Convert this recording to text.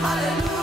Hallelujah.